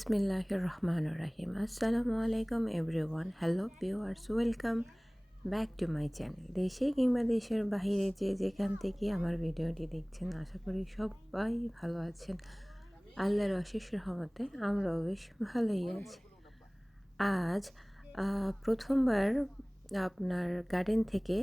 বিসমিল্লাহ রহমান রাহিম। আসসালামু আলাইকুম everyone hello viewers welcome back to my channel. দেশে কিংবা দেশের বাইরে যে যেখান থেকে আমার ভিডিওটি দেখছেন আশা করি সবাই ভালো আছেন। আল্লাহর অশেষ রহমতে আমরাও বেশ ভালোই আছি। আজ প্রথমবার আপনার গার্ডেন থেকে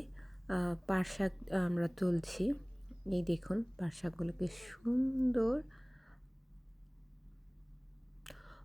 আহ, পাট শাক আমরা তুলছি। এই দেখুন পাট শাকগুলোকে সুন্দর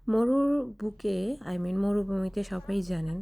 মরুর বুকে আই মিন মরুভূমিতে সবাই জানেন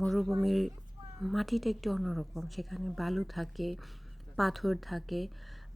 মরুভূমির মাটিটা একটু অন্যরকম। সেখানে বালু থাকে, পাথর থাকে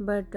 বাট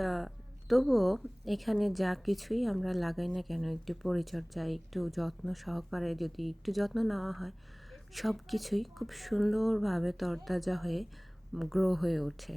তবুও এখানে যা কিছুই আমরা লাগাই না কেন, একটু পরিচর্যা, একটু যত্ন সহকারে যদি একটু যত্ন নেওয়া হয় সব কিছুই খুব সুন্দরভাবে তরতাজা হয়ে গ্রো হয়ে ওঠে।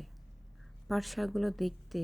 পাট শাকগুলো দেখতে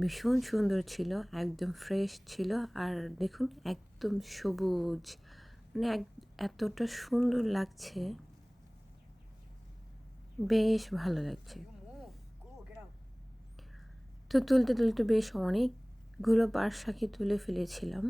ভীষণ সুন্দর ছিল, একদম ফ্রেশ ছিল আর দেখুন একদম সবুজ মানে এতটা সুন্দর লাগছে। বেশ ভালো লাগছে। তো তুলতে তুলতে বেশ অনেকগুলো পাট তুলে ফেলেছিলাম।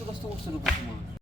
nasıl gazete olsun bu kumar?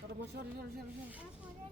Sarı başarı, sarı, sarı, sarı.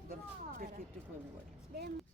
Dur, tek tek tek tek.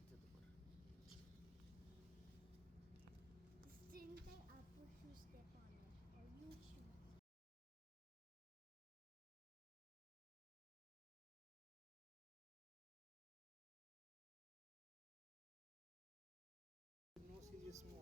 mo.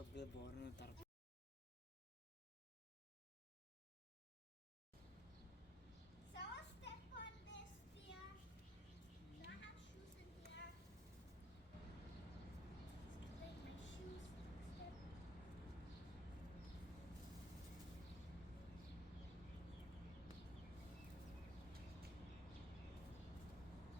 সবগুলো বড় না তার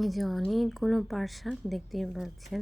এই যে অনেকগুলো পাট শাক দেখতেই পাচ্ছেন,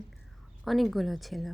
অনেকগুলো ছিল।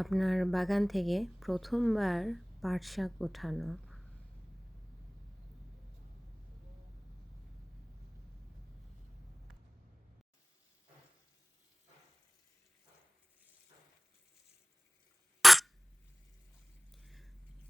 আপনার বাগান থেকে প্রথমবার পাট শাক ওঠানো।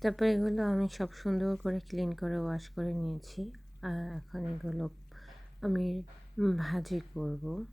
তারপর এগুলো আমি সব সুন্দর করে ক্লিন করে ওয়াশ করে নিয়েছি। আর এখন এগুলো আমি ভাজি করব।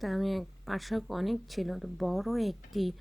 তা আমি এক- পাট শাক অনেক ছিল, তো বড় একটি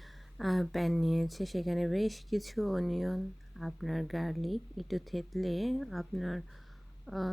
প্যান নিয়েছে। সেখানে বেশ কিছু অনিয়ন আপনার গার্লিক একটু থেতলে আপনার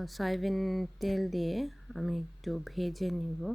সয়াবিন তেল দিয়ে আমি একটু ভেজে নিব।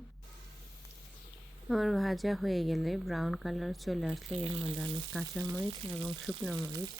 আমার ভাজা হয়ে গেলে ব্রাউন কালার চলে আসলে এর মধ্যে আমি কাঁচা মরিচ এবং শুকনো মরিচ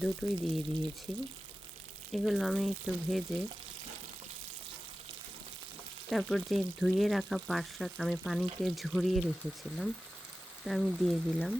দুটোই দিয়ে দিয়েছি। এগুলো আমি একটু ভেজে তারপর যে ধুয়ে রাখা পাট শাক আমি পানিতে ঝরিয়ে রেখেছিলাম, তা আমি দিয়ে দিলাম।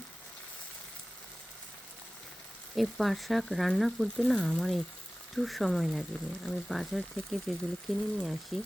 এই পাট শাক রান্না করতে না আমার একটু সময় লাগেনি। আমি বাজার থেকে যেগুলো কিনে নিয়ে আসি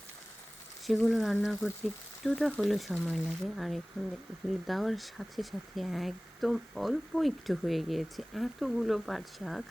সেগুলো রান্না করতে একটুটা হলেও সময় লাগে। আর এখন এগুলো দেওয়ার সাথে সাথে একদম অল্প একটু হয়ে গিয়েছে। এতগুলো পাট শাক।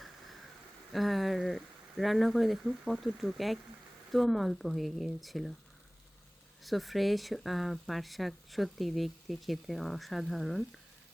আর রান্না করে দেখুন কতটুকু, একদম অল্প হয়ে গিয়েছিল। সো ফ্রেশ পাট শাক সত্যি দেখতে খেতে অসাধারণ।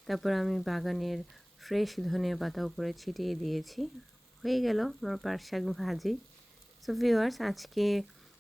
তারপর আমি বাগানের ফ্রেশ ধনে পাতা উপরে ছিটিয়ে দিয়েছি। হয়ে গেল আমার পাট শাক ভাজি। সো ভিউয়ার্স আজকে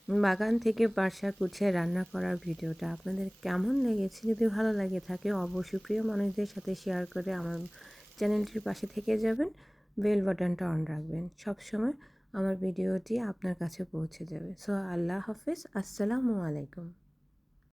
বাগান থেকে বাসা শাক রান্না করার ভিডিওটা আপনাদের কেমন লেগেছে? যদি ভালো লাগে থাকে, অবশ্যই প্রিয় মানুষদের সাথে শেয়ার করে আমার চ্যানেলটির পাশে থেকে যাবেন। বেল বাটনটা অন রাখবেন। সবসময় আমার ভিডিওটি আপনার কাছে পৌঁছে যাবে। সো আল্লাহ হাফিজ। আসসালামু আলাইকুম।